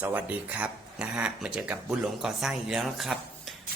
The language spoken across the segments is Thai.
สวัสดีครับนะฮะมาเจอกับบุญหลงก่อสร้างอีกแล้วนะครับ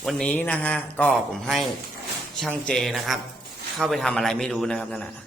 วันนี้นะฮะก็ผมให้ช่างเจนะครับ เข้าไปทำอะไรไม่รู้นะครับนั่นนะ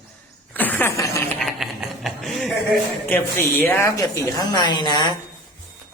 เก็บสีนะครับเก็บสีข้างในนะ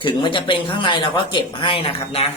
ถึงมันจะเป็นข้างในเราก็เก็บให้นะครับนะ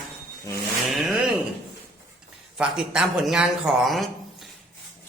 ฝากติดตามผลงานของ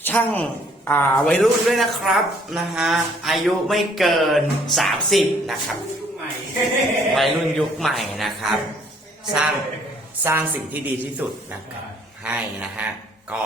ช่างวัยรุ่นด้วยนะครับนะฮะอายุไม่เกิน 30 นะครับ ม่วัยรุ่นยุคใหม่นะครับ สร้างสร้างสิ่งที่ดีที่สุดนะครับให้นะฮะก็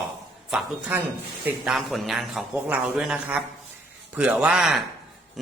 ฝากทุกท่านติดตามผลงานของพวกเราด้วยนะครับ เผื่อว่า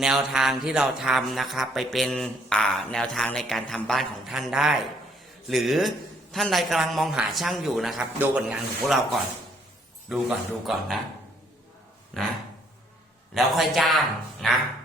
แนวทางที่เราทำนะครับ ไปเป็นอ่าแนวทางในการทำบ้านของท่านได้ หรือท่านใดกำลังมองหาช่างอยู่นะครับ ดูผลงานของพวกเราก่อน ดูก่อนดูก่อนนะนะ แล้วค่อยจ้างนะนะท่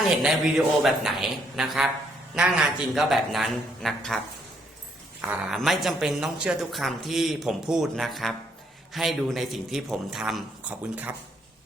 านเห็นในวิดีโอแบบไหนนะครับ หน้างานจริงก็แบบนั้นนะครับไม่จำเป็นต้องเชื่อทุกคำที่ผมพูดนะครับ ให้ดูในสิ่งที่ผมทำขอบคุณครับ